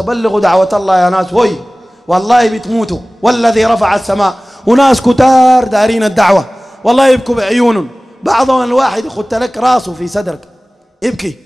تبلغوا دعوة الله يا ناس وي! والله بتموتوا. والذي رفع السماء. وناس كتار دارين الدعوة. والله يبكوا بعيونهم بعضهم الواحد يخت لك راسه في صدرك. يبكي.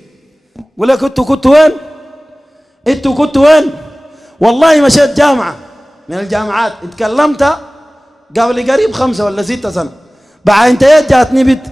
يقول لك إنتوا كنتوا وين؟ إنتوا كنتوا وين؟ والله مشيت جامعة. من الجامعات. اتكلمت قبل قريب خمسة ولا ستة سنة. بعد انتهيت جاتني بنت.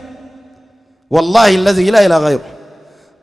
والله الذي لا إله غيره.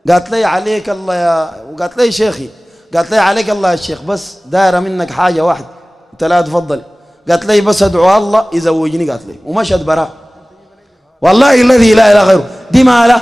قالت لي عليك الله يا وقالت لي شيخي قالت لي عليك الله يا شيخ بس دايرة منك حاجة واحدة انت لا تفضل. قالت لي بس ادعو الله يزوجني قالت لي. ومشت براه والله الذي لا إله غيره. دي ماله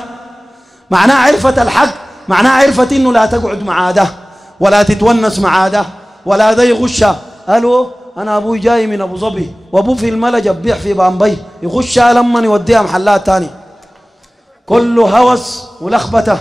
معناه عرفت الحق معناه عرفت إنه لا تقعد مع ده ولا تتونس مع ده ولا ده يغشها ألو أنا أبوي جاي من أبو ظبي وأبوه في الملجا ببيع في بامبي يخشها لما يوديها محلات تاني كله هوس ولخبطة.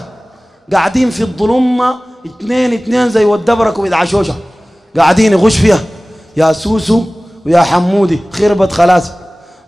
قاعدين في الظلمة اثنين اثنين زي والدبرك وبيد عشوشة. قاعدين يغش فيها. يا سوسو ويا حمودي. خربت خلاص.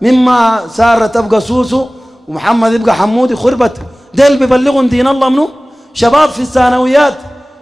مما سارة تبقى سوسو ومحمد يبقى حمودي خربت. ديل بيبلغون دين الله منو؟ شباب في الثانويات.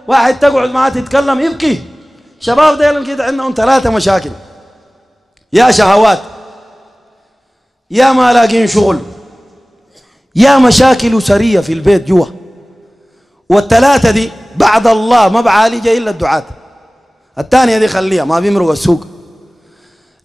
واحد تقعد معاه تتكلم يبكي. شباب ديل كده عندهم ثلاثة مشاكل. يا شهوات. يا ما لاقين شغل. يا مشاكل أسرية في البيت جوا. والثلاثة دي بعد الله ما بعالجة إلا الدعاة. الثانية دي خليها ما بيمرق السوق.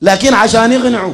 لكن عشان يقنعوا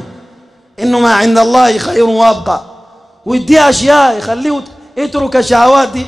إنه ما عند الله خير وأبقى ويدي أشياء يخليه يترك الشهوات دي.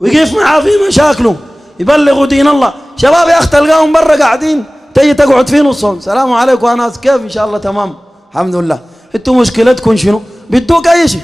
ويقف معاه في مشاكله يبلغوا دين الله. شباب يا أخ تلقاهم برا قاعدين تجي تقعد في نصهم. سلام عليكم يا ناس كيف؟ إن شاء الله تمام. الحمد لله. إنتوا مشكلتكم شنو؟ بدوك أي شيء.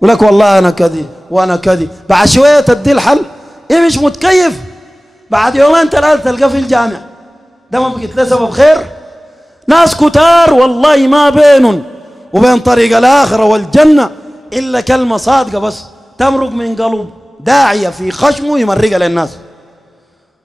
ولك والله أنا كذي وأنا كذي. بعد شوية تدي الحل. إيه مش متكيف؟ بعد يومين ثلاثة تلقى في الجامع. ده ما بقيت له سبب خير؟ ناس كتار والله ما بينهم وبين طريق الآخرة والجنة إلا كلمة صادقة بس. تمرق من قلب داعية في خشمه يمرقها للناس.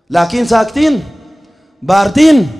لكن ساكتين؟ باردين؟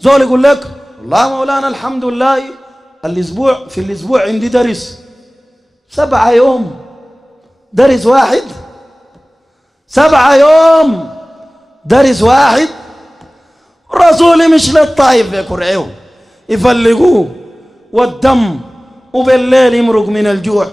زول يقول لك والله مولانا الحمد لله الأسبوع في الأسبوع عندي درس. سبعة يوم. درس واحد سبعة يوم. درس واحد. الرسول مش للطائف يكرعيه يفلقوه والدم. وبالليل يمرق من الجوع.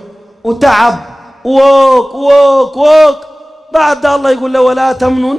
وتعب. ووك ووك ووك. بعد الله يقول له ولا تمنن.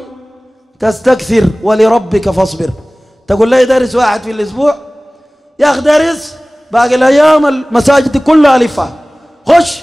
تستكثر ولربك فاصبر. تقول لي درس واحد في الأسبوع. يا أخي درس. باقي الأيام المساجد كلها ألفها. خش.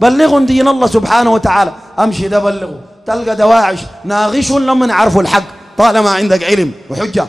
بلغهم دين الله سبحانه وتعالى. أمشي ده بلغه. تلقى دواعش ناغشهم لما يعرفوا الحق طالما عندك علم وحجة.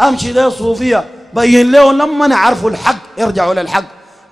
أمشي ده صوفيه بين لهم لما يعرفوا الحق يرجعوا للحق.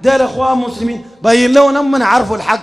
ده الإخوان مسلمين بين لهم لما يعرفوا الحق.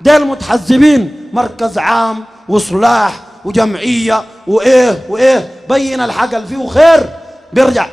ده المتحزبين مركز عام وصلاح وجمعية وإيه وإيه بين الحق اللي فيه خير بيرجع.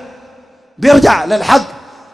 بيرجع للحق.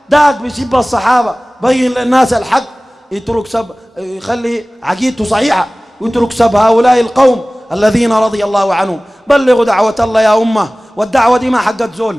داك بيسيب الصحابة بين للناس الحق. يترك سب يخلي عقيدته صحيحة ويترك سب هؤلاء القوم. الذين رضي الله عنهم. بلغوا دعوة الله يا أمة. والدعوة دي ما حقت زول.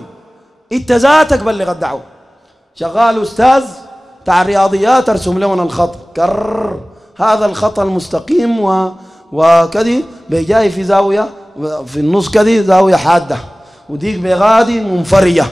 إنت ذاتك بلغ الدعوة. شغال أستاذ تاع الرياضيات أرسم لنا الخط. كر هذا الخط المستقيم و وكذي. بيجاي في زاويه في النص كذي زاوية حادة. وديك بغادي منفرجه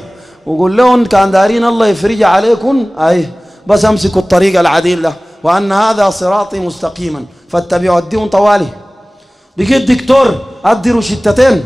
وقول لهم كان دارين الله يفرج عليكم. أي بس أمسكوا الطريق العديل ده وأن هذا صراطي مستقيما. فاتبعوا الدين طوالي. بقيت دكتور أدي روشتتين.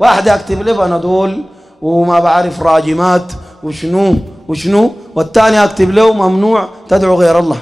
واحد يكتب لي بنادول وما بعرف راجمات وشنو وشنو. والثاني اكتب له ممنوع تدعو غير الله.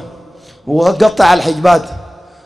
وقطع الحجبات.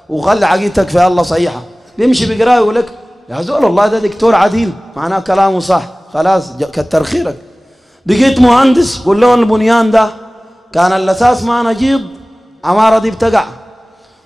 وخلي عقيدتك في الله صحيحة. بيمشي بيقرا يقول لك يا زول الله ده دكتور عديل. معناه كلامه صح. خلاص كتر خيرك. بقيت مهندس قول له البنيان ده كان الأساس ما نجيض عماره دي بتقع.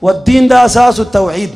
والدين ده أساسه التوحيد.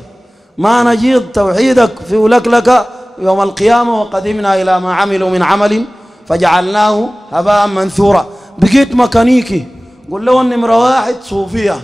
ما نجيض توحيدك في ولكلك يوم القيامة وقدمنا إلى ما عملوا من عمل فجعلناه هباء منثورا. بقيت ميكانيكي قول له النمره واحد صوفية.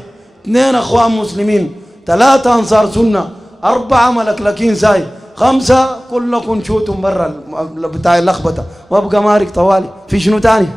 اثنين إخوان مسلمين. ثلاثة أنصار سنة. أربعة ملكلكين ساي. خمسة كلكم شوتم برا بتاع اللخبطة. وابقى مارك طوالي. في شنو تاني؟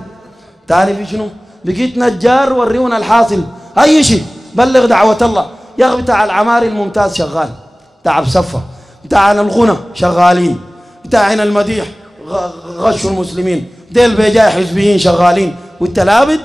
تاني في شنو؟ بقيت نجار وريونا الحاصل. أي شيء. بلغ دعوة الله. يا بتاع العماري الممتاز شغال. بتاع بصفة بتاعنا الغنى شغالين بتاعنا المديح غشوا المسلمين ديل بيجاي حزبيين شغالين. وانت لابد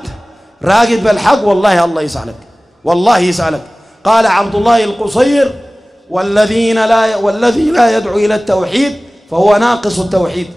راقد بالحق والله الله يسألك والله يسألك قال عبد الله القصير والذين لا والذي لا يدعو إلى التوحيد فهو ناقص التوحيد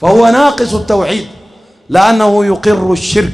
فهو ناقص التوحيد لأنه يقر الشرك.